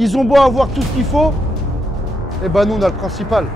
Ils ont beau avoir tout ce qu'il faut, eh ben nous on a le principal.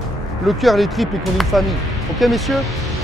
Le cœur, les tripes et qu'on est une famille. Ok messieurs?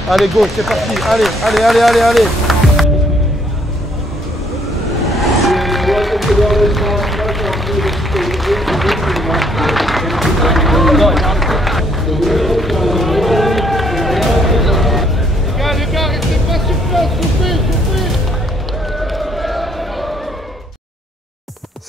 Allez go, c'est parti. Allez, allez, allez, allez, allez.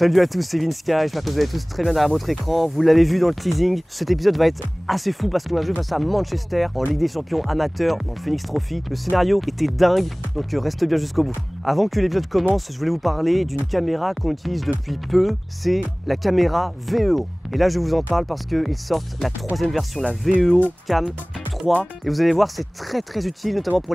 Salut à tous, c'est Vinska, j'espère que vous allez tous très bien derrière votre écran. Vous l'avez vu dans le teasing, cet épisode va être assez fou parce qu'on a joué face à Manchester en Ligue des Champions amateur dans le Phoenix Trophy. Le scénario était dingue, donc euh, reste bien jusqu'au bout. Avant que l'épisode commence, je voulais vous parler d'une caméra qu'on utilise depuis peu, c'est la caméra VEO. Et là je vous en parle parce qu'ils sortent la troisième version, la VEO Cam 3. Et vous allez voir, c'est très très utile, notamment pour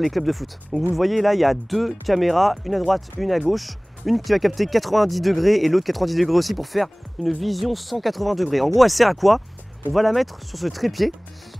les clubs de foot. Donc vous le voyez là, il y a deux caméras, une à droite, une à gauche une qui va capter 90 degrés et l'autre 90 degrés aussi pour faire une vision 180 degrés. En gros, elle sert à quoi? On va la mettre sur ce trépied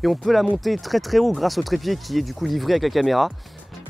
et on peut la monter très très haut grâce au trépied qui est du coup livré avec la caméra.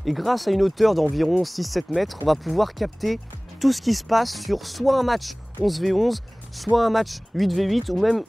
Et grâce à une hauteur d'environ 6-7 mètres, on va pouvoir capter tout ce qui se passe sur soit un match 11v11, soit un match 8v8 ou même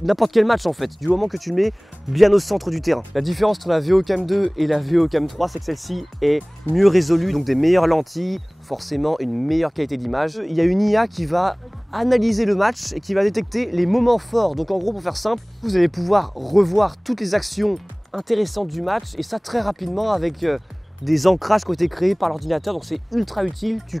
n'importe quel match en fait, du moment que tu le mets bien au centre du terrain. La différence entre la VOCam 2 et la VOCam 3, c'est que celle-ci est mieux résolue, donc des meilleures lentilles, forcément une meilleure qualité d'image. Il y a une IA qui va analyser le match et qui va détecter les moments forts. Donc en gros, pour faire simple, vous allez pouvoir revoir toutes les actions intéressantes du match et ça très rapidement avec euh, des ancrages qui ont été créés par l'ordinateur. Donc c'est ultra utile, tu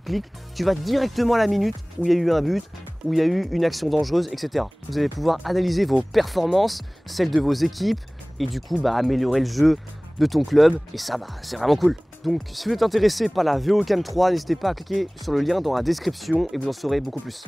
cliques, tu vas directement à la minute où il y a eu un but, où il y a eu une action dangereuse, etc. Vous allez pouvoir analyser vos performances, celles de vos équipes, et du coup bah, améliorer le jeu de ton club. Et ça, bah, c'est vraiment cool. Donc si vous êtes intéressé par la VOCam 3, n'hésitez pas à cliquer sur le lien dans la description et vous en saurez beaucoup plus.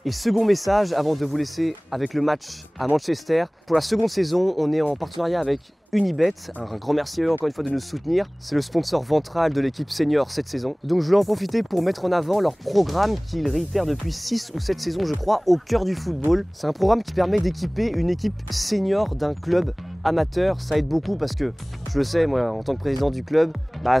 Et second message, avant de vous laisser avec le match à Manchester, pour la seconde saison, on est en partenariat avec Unibet. Un grand merci à eux encore une fois de nous soutenir. C'est le sponsor ventral de l'équipe senior cette saison. Donc je voulais en profiter pour mettre en avant leur programme qu'ils réitèrent depuis 6 ou 7 saisons, je crois, au cœur du football. C'est un programme qui permet d'équiper une équipe senior d'un club amateur. Ça aide beaucoup parce que, je le sais, moi, en tant que président du club, bah,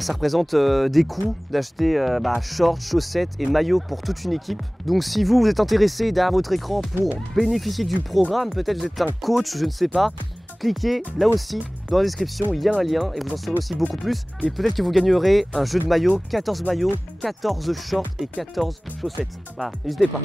ça représente euh, des coûts d'acheter euh, bah, shorts, chaussettes et maillots pour toute une équipe. Donc si vous, vous êtes intéressé derrière votre écran pour bénéficier du programme, peut-être vous êtes un coach, je ne sais pas, cliquez là aussi dans la description, il y a un lien et vous en saurez aussi beaucoup plus. Et peut-être que vous gagnerez un jeu de maillots, 14 maillots, 14 shorts et 14 chaussettes. Voilà, n'hésitez pas.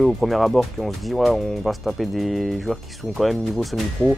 Au premier abord qu'on se dit on va se taper des joueurs qui sont quand même niveau semi-pro.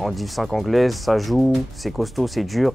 En Div 5 anglaise, ça joue, c'est costaud, c'est dur.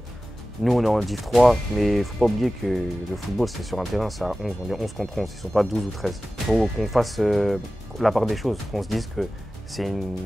Nous on est en Div 3, mais il faut pas oublier que le football c'est sur un terrain, c'est à 11, on est 11 contre 11, ils ne sont pas 12 ou 13. Il faut qu'on fasse euh, la part des choses, qu'on se dise que c'est une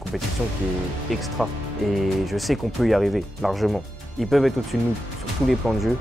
compétition qui est extra. Et je sais qu'on peut y arriver largement. Ils peuvent être au-dessus de nous sur tous les plans de jeu.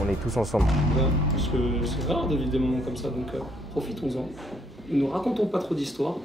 On est tous ensemble. Voilà, Parce que c'est rare de vivre des moments comme ça, donc euh, profitons-en. Ne nous racontons pas trop d'histoires,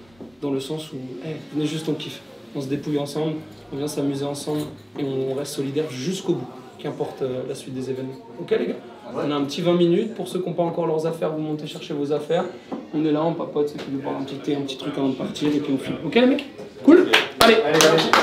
dans le sens où, hey, venez juste on kiffe. On se dépouille ensemble, on vient s'amuser ensemble et on reste solidaires jusqu'au bout, qu'importe euh, la suite des événements. Ok les gars? On a un petit 20 minutes, pour ceux qui n'ont pas encore leurs affaires, vous montez chercher vos affaires. On est là, on papote, c'est nous boire un petit thé, un petit truc avant de partir et puis on file. Ok les mecs? Cool? Allez, allez, allez.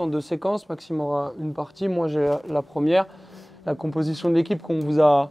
En deux séquences. Maxime aura une partie, moi j'ai la- première. La composition de l'équipe qu'on vous a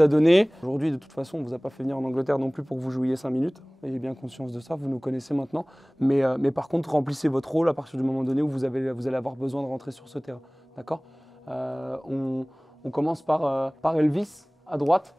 a donnée. Aujourd'hui, de toute façon, on ne vous a pas fait venir en Angleterre non plus pour que vous jouiez 5 minutes. Ayez bien conscience de ça, vous nous connaissez maintenant. Mais, euh, mais par contre, remplissez votre rôle à partir du moment donné où vous, avez, vous allez avoir besoin de rentrer sur ce terrain. D'accord? Euh, on, on commence par, euh, par Elvis à droite.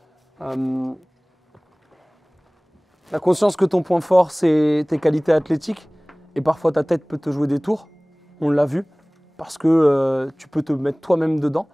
La conscience que ton point fort, c'est tes qualités athlétiques. Et parfois, ta tête peut te jouer des tours. On l'a vu. Parce que euh, tu peux te mettre toi-même dedans.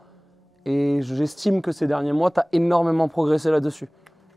Et j'estime que ces derniers mois, tu as énormément progressé là-dessus.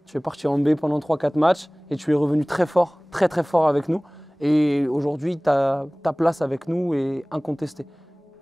Tu es parti en B pendant 3-4 matchs et tu es revenu très fort, très très fort avec nous. Et aujourd'hui, ta, ta place avec nous est incontestée.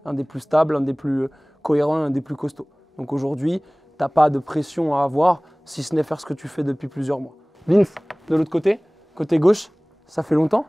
Un des plus stables, un des plus cohérents, un des plus costauds. Donc aujourd'hui, tu n'as pas de pression à avoir, si ce n'est faire ce que tu fais depuis plusieurs mois. Vince, de l'autre côté, côté gauche, ça fait longtemps?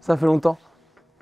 Ça fait longtemps.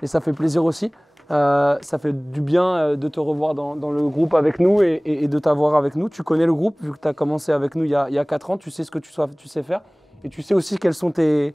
Et ça fait plaisir aussi. Euh, ça fait du bien euh, de te revoir dans, le groupe avec nous et, de t'avoir avec nous. Tu connais le groupe, vu que tu as commencé avec nous il y, a, il y a 4 ans, tu sais ce que tu, sais faire et tu sais aussi quels sont tes,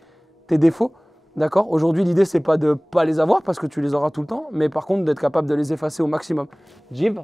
tes défauts. D'accord? Aujourd'hui, l'idée, c'est pas de pas les avoir parce que tu les auras tout le temps, mais par contre d'être capable de les effacer au maximum. Jib,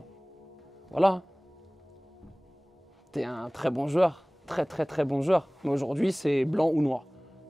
voilà. Tu es un très bon joueur, très très très bon joueur. Mais aujourd'hui, c'est blanc ou noir.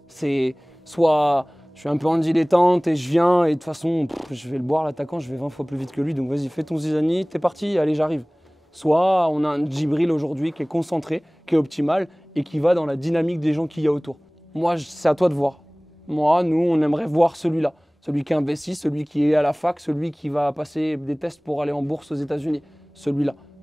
C'est soit je suis un peu en dilettante et je viens et de toute façon, je vais le boire l'attaquant, je vais 20 fois plus vite que lui, donc vas-y, fais ton zizani, t'es parti, allez, j'arrive. Soit on a un Djibril aujourd'hui qui est concentré, qui est optimal et qui va dans la dynamique des gens qu'il y a autour. Moi, c'est à toi de voir. Moi, nous, on aimerait voir celui-là. Celui qui investit, celui qui est à la fac, celui qui va passer des tests pour aller en bourse aux États-Unis. Celui-là.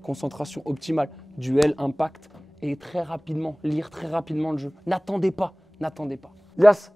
Concentration optimale, duel, impact et très rapidement, lire très rapidement le jeu. N'attendez pas, n'attendez pas. Yas,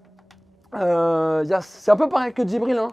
euh, c'est un peu pareil que Djibril. Hein.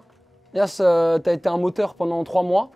Yas, euh, t'as été un moteur pendant trois mois.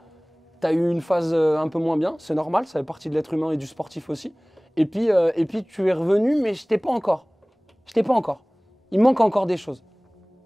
T'as eu une phase euh, un peu moins bien, c'est normal, ça fait partie de l'être humain et du sportif aussi. Et puis, euh, et puis tu es revenu, mais je t'ai pas encore. Je t'ai pas encore. Il manque encore des choses.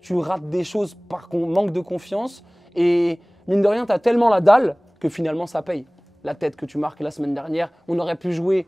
Tu rates des choses par manque de confiance. Et mine de rien, tu as tellement la dalle que finalement ça paye. La tête que tu marques la semaine dernière, on aurait pu jouer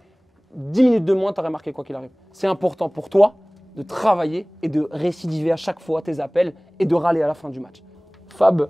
10 minutes de moins, tu aurais marqué quoi qu'il arrive. C'est important pour toi de travailler et de récidiver à chaque fois tes appels et de râler à la fin du match. Fab,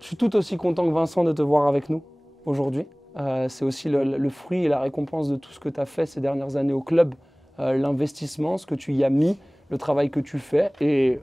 je suis tout aussi content que Vincent de te voir avec nous aujourd'hui. Euh, c'est aussi le, fruit et la récompense de tout ce que tu as fait ces dernières années au club, Euh, l'investissement, ce que tu y as mis, le travail que tu fais et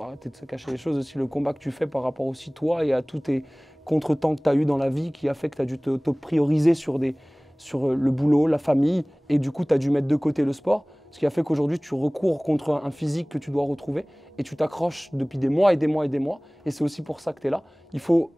arrêtez de se cacher les choses aussi, le combat que tu fais par rapport aussi toi et à tous tes contretemps que tu as eu dans la vie qui a fait que tu as dû te prioriser sur, des, sur euh, le boulot, la famille et du coup tu as dû mettre de côté le sport, ce qui a fait qu'aujourd'hui tu recours contre un physique que tu dois retrouver et tu t'accroches depuis des mois et des mois et des mois et c'est aussi pour ça que tu es là. Il faut,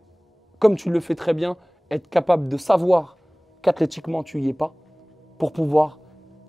comme tu le fais très bien, être capable de savoir qu'athlétiquement tu y es pas pour pouvoir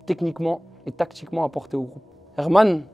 techniquement et tactiquement apporter au groupe. Herman,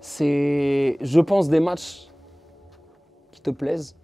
c'est, je pense, des matchs qui te plaisent.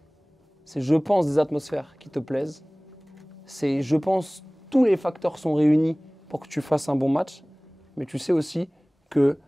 C'est, je pense, des atmosphères qui te plaisent. C'est, je pense, tous les facteurs sont réunis pour que tu fasses un bon match. Mais tu sais aussi que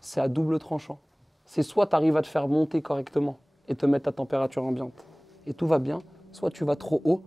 c'est à double tranchant. C'est soit tu arrives à te faire monter correctement et te mettre à température ambiante et tout va bien, soit tu vas trop haut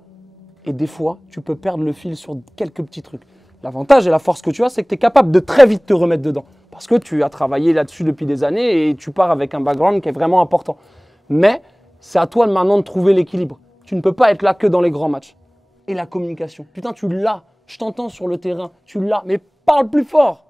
et des fois tu peux perdre le fil sur quelques petits trucs. L'avantage et la force que tu as, c'est que tu es capable de très vite te remettre dedans. Parce que tu as travaillé là-dessus depuis des années et tu pars avec un background qui est vraiment important. Mais c'est à toi maintenant de trouver l'équilibre. Tu ne peux pas être là que dans les grands matchs. Et la communication. Putain, tu l'as. Je t'entends sur le terrain. Tu l'as. Mais parle plus fort.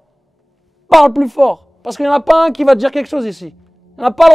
Parle plus fort. Parce qu'il n'y en a pas un qui va te dire quelque chose ici. Il n'y en a pas,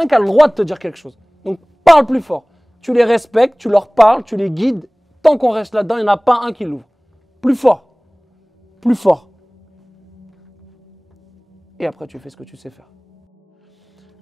un qui a le droit de te dire quelque chose. Donc parle plus fort. Tu les respectes, tu leur parles, tu les guides. Tant qu'on reste là-dedans, il n'y en a pas un qui l'ouvre. Plus fort. Plus fort. Et après, tu fais ce que tu sais faire.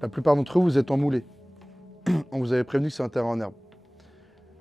La plupart d'entre vous, vous êtes en moulé. On vous avait prévenu que c'est un terrain en herbe.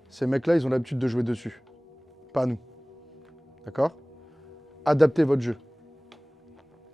Ces mecs-là, ils ont l'habitude de jouer dessus. Pas nous. D'accord? Adaptez votre jeu.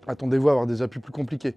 Attendez-vous à avoir des appuis plus compliqués.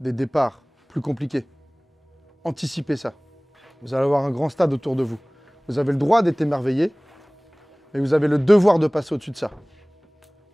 Des départs plus compliqués. Anticipez ça. Vous allez avoir un grand stade autour de vous. Vous avez le droit d'être émerveillé, mais vous avez le devoir de passer au-dessus de ça.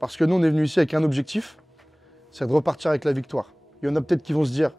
Parce que nous, on est venus ici avec un objectif, c'est de repartir avec la victoire. Il y en a peut-être qui vont se dire,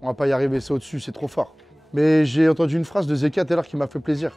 on va pas y arriver, c'est au-dessus, c'est trop fort. Mais j'ai entendu une phrase de Zeka tout à l'heure qui m'a fait plaisir.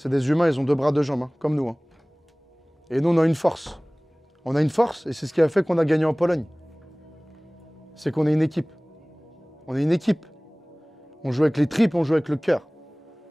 C'est des humains, ils ont deux bras, deux jambes, hein, comme nous. hein. Et nous, on a une force. On a une force, et c'est ce qui a fait qu'on a gagné en Pologne. C'est qu'on est une équipe. On est une équipe. On joue avec les tripes, on joue avec le cœur.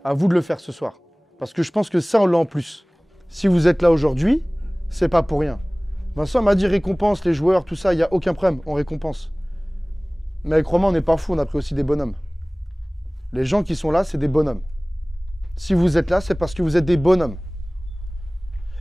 À vous de le faire ce soir. Parce que je pense que ça, on l'a en plus. Si vous êtes là aujourd'hui, c'est pas pour rien. Vincent m'a dit récompense les joueurs, tout ça, il n'y a aucun problème, on récompense. Mais Romain, on n'est pas fou, on a pris aussi des bonhommes. Les gens qui sont là, c'est des bonhommes. Si vous êtes là, c'est parce que vous êtes des bonhommes.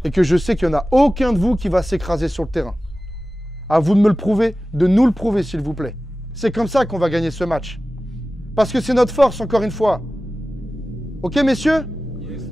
et que je sais qu'il n'y en a aucun de vous qui va s'écraser sur le terrain. À vous de me le prouver, de nous le prouver, s'il vous plaît. C'est comme ça qu'on va gagner ce match. Parce que c'est notre force, encore une fois. Ok, messieurs?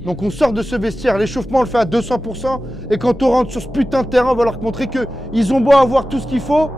Donc on sort de ce vestiaire, l'échauffement on le fait à 200%, et quand on rentre sur ce putain de terrain, on va leur montrer qu'ils ont beau avoir tout ce qu'il faut,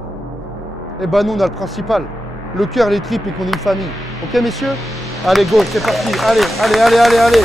eh ben nous on a le principal. Le cœur, les tripes et qu'on est une famille. Ok, messieurs? Allez, go, c'est parti. Allez, allez, allez, allez, allez.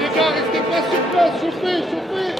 Les gars, restez pas sur place, chauffez, chauffez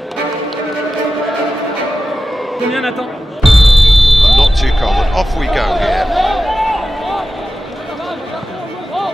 Combien Nathan not too cold. And off we go here.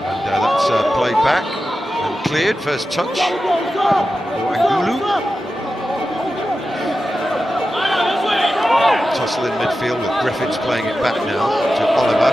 And uh, that's uh, played back cleared. First touch Angulu. Tussle in midfield with Griffiths playing it back now to Oliver.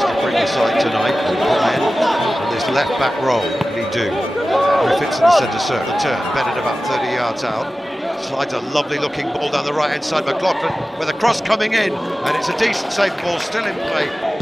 Skippering the side tonight. And this left back. What he do? Griffiths in the centre circle. Turn. Bennett about 30 yards out. Slides a lovely looking ball down the right hand side. McLaughlin with a cross coming in, and it's a decent safe ball still in play.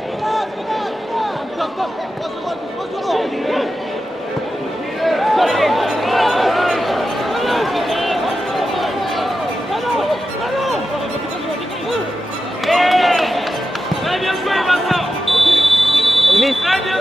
Limite,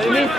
limite.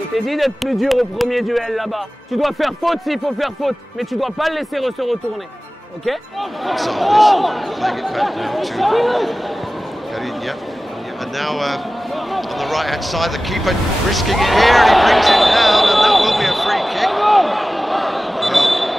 Je t'ai dit d'être plus dur au premier duel là-bas. Tu dois faire faute s'il faut faire faute, mais tu dois pas le laisser se retourner. Ok? And now uh, on the right hand side, the keeper risking it here, and he brings it down, and that will be a free kick. Well,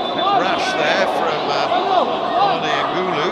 a bit rash there from uh, Arne Angulu.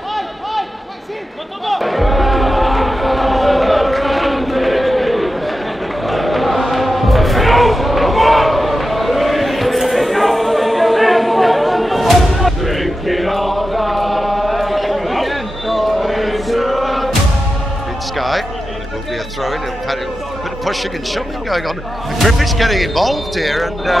And shoving going on. Griffiths getting involved here, and uh, uh,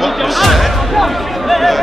what was said.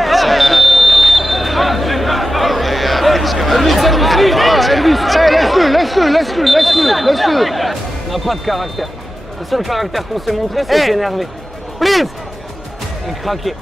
Hey, laisse-le, laisse-le, laisse-le, laisse-le, laisse-le. On n'a pas de caractère. Le seul caractère qu'on s'est montré, c'est s'énerver. Please Et craquer.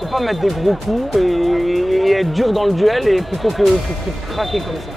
Faut pas mettre des gros coups et, et être dur dans le duel et plutôt que, que- que de craquer comme ça.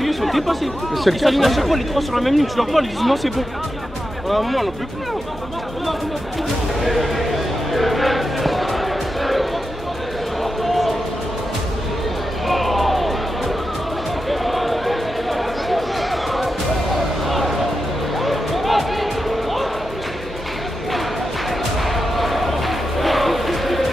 Ils sont dépassés. Ils s'alignent à chaque fois les trois sur la même ligne? Tu leur parles, ils disent non, c'est bon. À un moment, on n'en peut plus.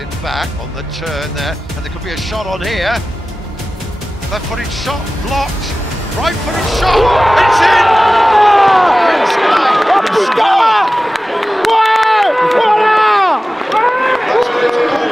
It back on the turn there, and there could be a shot on here. Left footed shot blocked. Right footed shot. It's in. It's Sky. Sky. That's what it's all.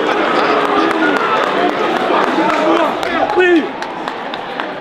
Oui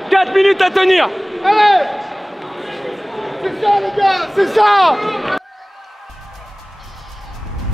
4 minutes à tenir Allez C'est ça, les gars, c'est ça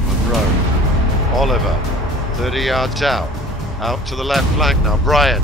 Monroe. Oliver. 30 yards out. Out to the left flank now. Brian.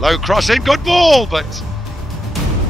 Low crossing. Good ball, but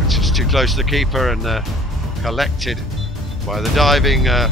it's just too close to the keeper and uh, collected by the diving. Uh,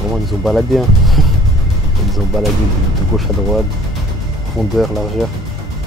Vraiment, ils ont baladé. hein. Ils ont baladé de, gauche à droite, profondeur, largeur,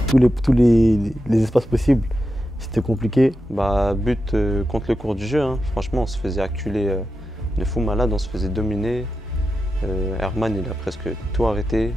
tous les, espaces possibles. C'était compliqué. Bah, but euh, contre le cours du jeu, hein. franchement, on se faisait acculer euh, de fou malade, on se faisait dominer. Euh, Herman, il a presque tout arrêté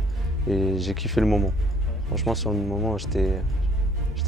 et j'ai kiffé le moment. Franchement, sur le moment, j'étais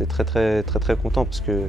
très, très, très, très content parce que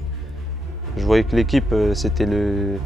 je voyais que l'équipe, c'était le,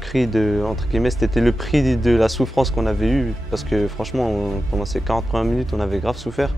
cri de, entre guillemets, c'était le prix de la souffrance qu'on avait eue. Parce que franchement, pendant ces 40 premières minutes, on avait grave souffert.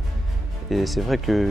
Et c'est vrai que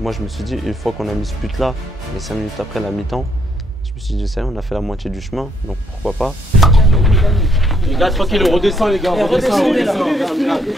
moi, je me suis dit, une fois qu'on a mis ce but-là, les 5 minutes après la mi-temps, je me suis dit, ça y est, on a fait la moitié du chemin, donc pourquoi pas. Les gars, tranquille, on redescend, les gars. On redescend, on redescend.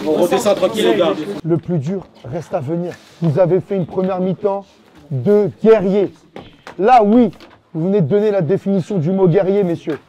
On redescend tranquille, les gars. Le plus dur reste à venir. Vous avez fait une première mi-temps de guerrier. Là, oui, vous venez de donner la définition du mot guerrier, messieurs.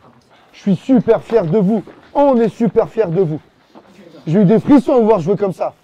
Je suis super fier de vous. On est super fier de vous. J'ai eu des frissons à vous voir jouer comme ça.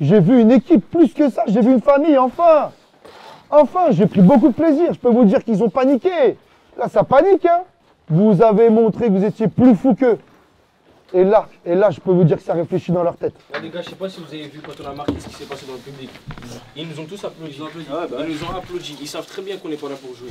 J'ai vu une équipe plus que ça. J'ai vu une famille, enfin. Enfin, j'ai pris beaucoup de plaisir. Je peux vous dire qu'ils ont paniqué. Là, ça panique, hein. Vous avez montré que vous étiez plus fou qu'eux. Et là, et là, je peux vous dire que ça réfléchit dans leur tête. Ah, les gars, je sais pas si vous avez vu quand on a marqué ce qui s'est passé dans le public. Ils nous ont tous applaudi. Ils nous ont applaudi. Ils savent très bien qu'on n'est pas là pour jouer.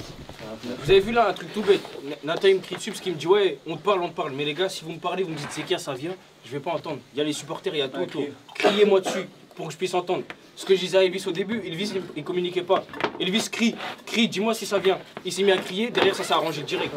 Vous avez vu là un truc tout bête. Nathan me crie dessus parce qu'il me dit Ouais, on te parle, on te parle. Mais les gars, si vous me parlez, vous me dites c'est qui ça vient, je vais pas entendre. Il y a les supporters, il y a tout autour. Criez-moi dessus pour que je puisse entendre. Ce que je disais à Elvis au début, Elvis il, il communiquait pas. Elvis crie, crie, dis-moi si ça vient. Il s'est mis à crier, derrière ça s'est arrangé direct.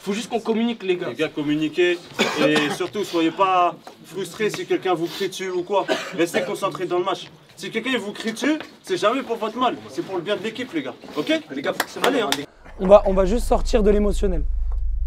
Faut juste qu'on communique les gars. Les gars, communiquez et surtout, soyez pas frustrés si quelqu'un vous crie dessus ou quoi. Restez concentrés dans le match. Si quelqu'un vous crie dessus, c'est jamais pour votre mal, c'est pour le bien de l'équipe, les gars. Ok? Les gars, allez, hein. On va, on va juste sortir de l'émotionnel.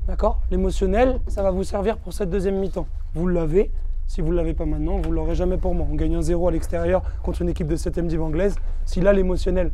D'accord? L'émotionnel, ça va vous servir pour cette deuxième mi-temps. Vous l'avez. Si vous ne l'avez pas maintenant, vous ne l'aurez jamais pour moi. On gagne un 0 à l'extérieur contre une équipe de 7ème div anglaise. Si là, l'émotionnel,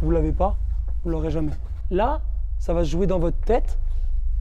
vous ne l'avez pas, vous ne l'aurez jamais. Là, ça va se jouer dans votre tête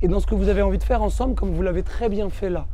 et dans ce que vous avez envie de faire ensemble, comme vous l'avez très bien fait là.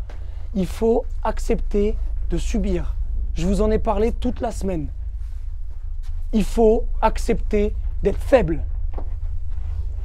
Il faut accepter de subir. Je vous en ai parlé toute la semaine. Il faut accepter d'être faible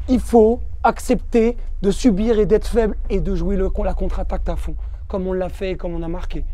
il faut accepter de subir et d'être faible et de jouer la contre-attaque à fond, comme on l'a fait et comme on a marqué.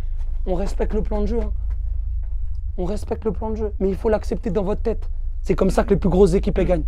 On respecte le plan de jeu. hein. On respecte le plan de jeu, mais il faut l'accepter dans votre tête. C'est comme ça que les plus grosses équipes gagnent.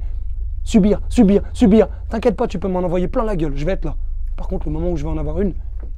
Subir, subir, subir. T'inquiète pas, tu peux m'en envoyer plein la gueule, je vais être là. Par contre, le moment où je vais en avoir une,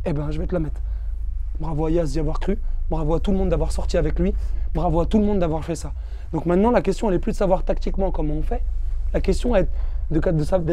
eh ben, je vais te la mettre. Bravo à Yas d'y avoir cru. Bravo à tout le monde d'avoir sorti avec lui. Bravo à tout le monde d'avoir fait ça. Donc maintenant, la question, elle est plus de savoir tactiquement comment on fait. La question est de,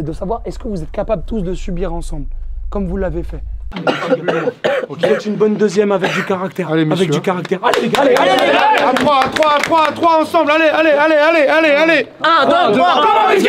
de savoir est-ce que vous êtes capables tous de subir ensemble, comme vous l'avez fait. Vous êtes une bonne deuxième avec du caractère. Allez, avec du caractère. Allez, les gars, allez, allez, les gars À 3, à 3, à 3, à 3 ensemble, allez, allez, allez, allez, allez, allez. 1, 2, 3, Comment vous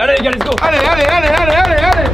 Allez, les gars, let's go. Allez, allez, allez, allez, allez, allez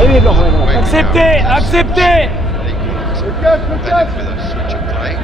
Allez, Laurent, acceptez, acceptez. Switch of play.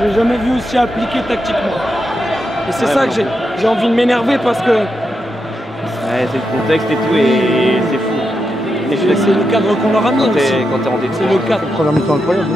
J'ai jamais vu aussi appliqué tactiquement. Et c'est ça que j'ai j'ai envie de m'énerver parce que Ouais, c'est le contexte et tout, et c'est fou. C'est le cadre qu'on leur a mis quand aussi. t'es quand t'es en détente. C'est le cadre. Première mi-temps incroyable.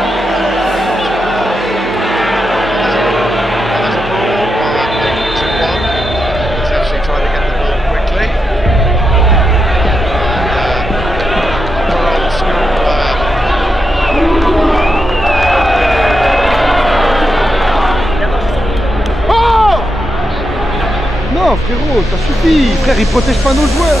Frère, il protège pas nos joueurs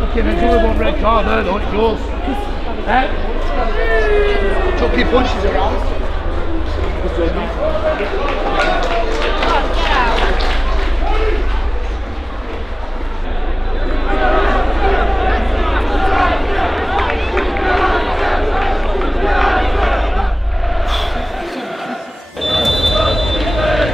Fucking enjoyable red card there, though, it goes. Eh? Chucky punches around.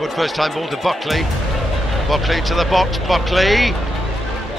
Good first time ball to Buckley. Buckley to the box. Buckley.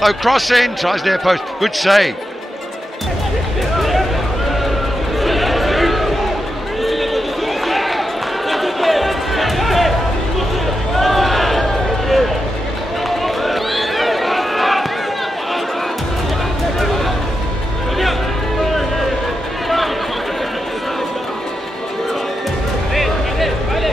Oh, cross in, tries near post. Good save.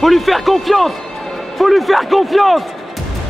Faut lui faire confiance Faut lui faire confiance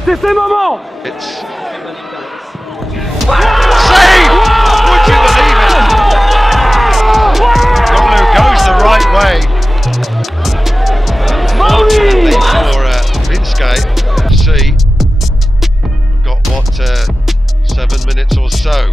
C'est ses moments It's Save! Would you believe it? Golu goes the right way. Fortunately for uh, see, we've got what, uh, seven minutes or so.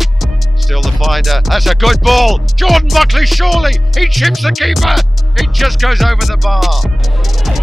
Still the finder. That's a good ball. Jordan Buckley, surely he chips the keeper. It just goes over the bar.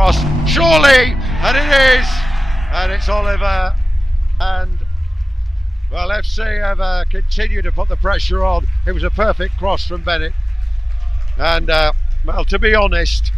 Cross. Surely! And it is! And it's Oliver. And, well, FC have uh, continued to put the pressure on. It was a perfect cross from Bennett. And, uh, well, to be honest,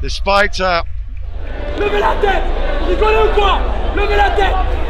despite uh, Levez la tête ou quoi Levez la tête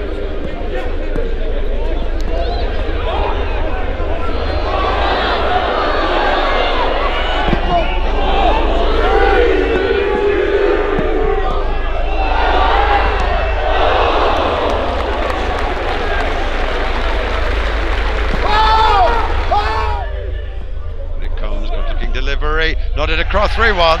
It comes, good delivery, nodded across 3 1.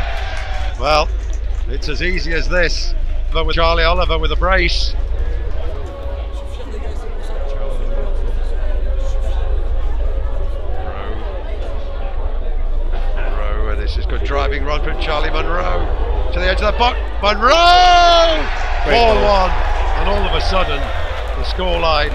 Well, it's as easy as this. But with Charlie Oliver with a brace. Monroe, and this is good driving run from Charlie Monroe to the edge of the box. Monroe! 4 1, and all of a sudden, the scoreline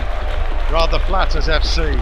rather flatters FC.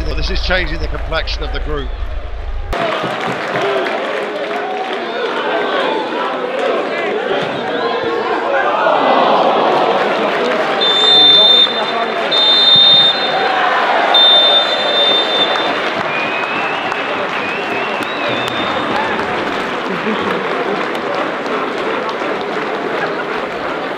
Well, this is changing the complexion of the group.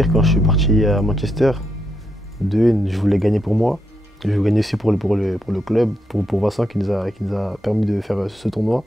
Quand je suis parti à Manchester, de, je voulais gagner pour moi. Je voulais gagner aussi pour le, pour le, pour le club, pour, pour Vincent qui nous, a, qui nous a permis de faire ce tournoi.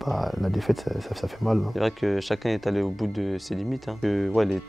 Bah, la défaite, ça fait mal. hein. C'est vrai que chacun est allé au bout de ses limites. hein. Que, ouais, les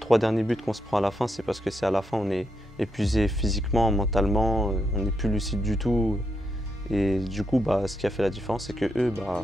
trois derniers buts qu'on se prend à la fin, c'est parce que c'est à la fin on est épuisé physiquement, mentalement, euh, on n'est plus lucide du tout. Et du coup, bah, ce qui a fait la différence, c'est que eux, bah,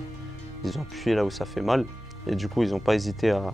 ils ont appuyé là où ça fait mal. Et du coup, ils n'ont pas hésité à,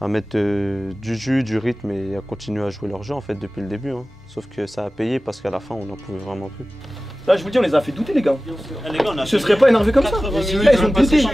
à mettre euh, du jus, du rythme et à continuer à jouer leur jeu en fait depuis le début. hein. Sauf que ça a payé parce qu'à la fin, on n'en pouvait vraiment plus. Là, je vous dis, on les a fait douter, les gars. Eh, les gars, on a Ils se seraient pas énervés comme ça. Là, ils on ont douté. si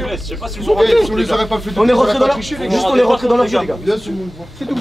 Ils ont on les aurait pas fait On est douter, rentré on dans leur Juste, on est rentré dans leur jeu, les gars. Bien sûr, c'est tout.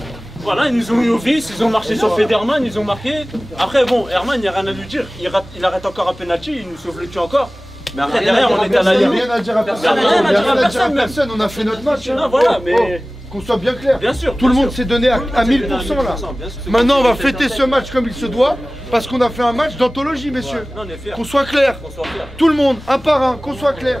Voilà, ils nous ont mis au vice, ils ont marché sur Federman, ils ont marqué. Après, bon, Herman, il n'y a rien à lui dire. Il, rate- il arrête encore un penalty, il nous sauve le cul encore. Mais après, derrière, on est à la limite. Rien à dire à personne. Rien à dire à Rien à dire à personne. On a fait notre match. hein. Non, voilà, Oh, mais- oh, Qu'on soit bien clair. Bien sûr. Tout le monde s'est donné à, à s'est 1000% donné à là. 1000%, bien sûr. Maintenant, on va fêter ce match comme il se doit parce qu'on a fait un match d'anthologie, messieurs. Qu'on soit clair. Qu'on soit fiers. Tout le monde, un par un, qu'on soit clair.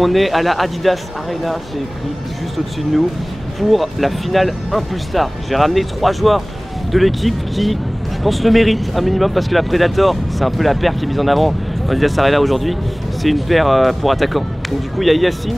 On est à la Adidas Arena, c'est écrit juste au-dessus de nous, pour la finale Impulstar. J'ai ramené trois joueurs de l'équipe qui, je pense, le méritent un minimum parce que la Predator, c'est un peu la paire qui est mise en avant Adidas Arena aujourd'hui, c'est une paire euh, pour attaquants. Donc du coup, il y a Yacine.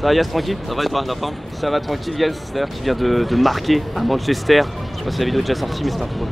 Ça va Yass, tranquille? Ça va et toi, la forme Ça va tranquille Yass, d'ailleurs qui vient de, de marquer à Manchester. Je sais pas si la vidéo est déjà sortie, mais c'est un but.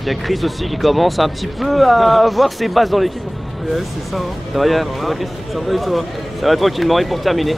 Il y a Chris aussi qui commence un petit peu à avoir ses bases dans l'équipe. Ouais, c'est ça. Hein. Ça va, Yass Ça va Chris Ça va et toi Ça va tranquillement et pour terminer,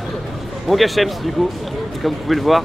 mon gars Shems du coup, et comme vous pouvez le voir,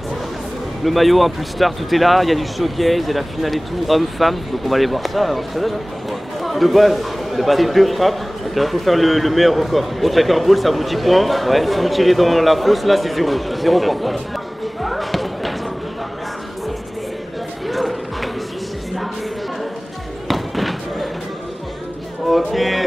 le maillot, un plus star, tout est là, il y a du showcase, il y a la finale et tout, homme-femme, donc on va aller voir ça en stade. Hein. De base, De base, c'est ouais. deux frappes. Il faut faire le, le meilleur record. Au tracker ball, ça vaut 10 points. Si vous tirez dans la fosse, là, c'est 0. 0 points. Ok,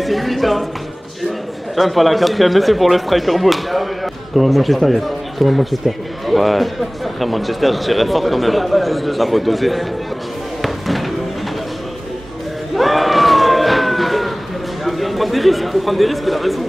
c'est 8 hein. J'ai même pas la quatrième essai pour le striker ball. Comme à Manchester, Yann. Comme à Manchester. Ouais, après Manchester, je tirais fort quand même. Là, faut doser. Prendre des risques, il faut prendre des risques, il a raison.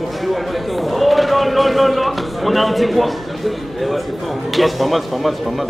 Oh là là là là On a un petit point. c'est pas mal, c'est pas mal, c'est pas mal.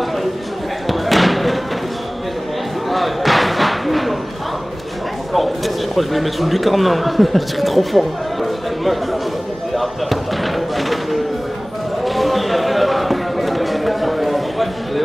Je crois que je vais mettre une lucarne là. Je tire trop fort.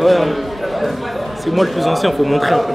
Ouais, c'est moi le plus ancien, faut montrer un peu.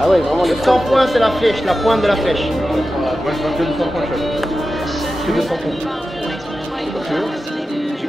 Ah ouais, vraiment, Le 100 points, c'est la flèche, la pointe de la flèche. Moi je fais que 200 points chef. Que 200 points.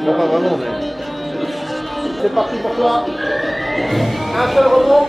Crois pas vraiment, mais. C'est parti pour toi. Un seul rebond.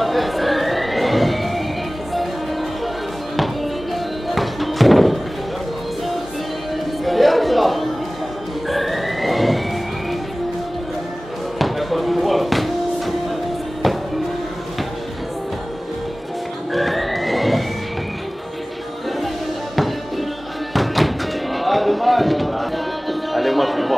Allez,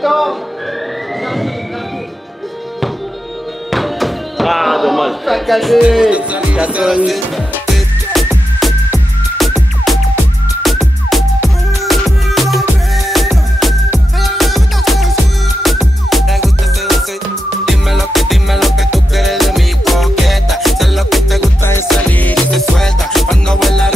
94 Ah, dommage. Saccagé